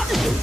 Huh!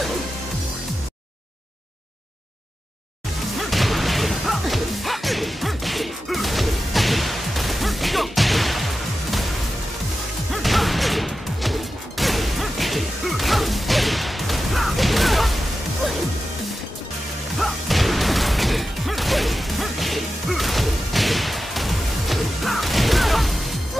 Let's go.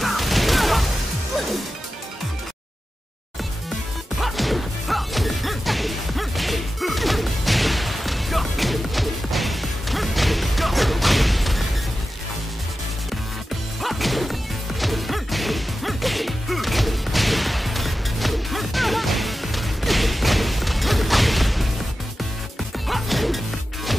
哈哈哈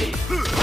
Hey!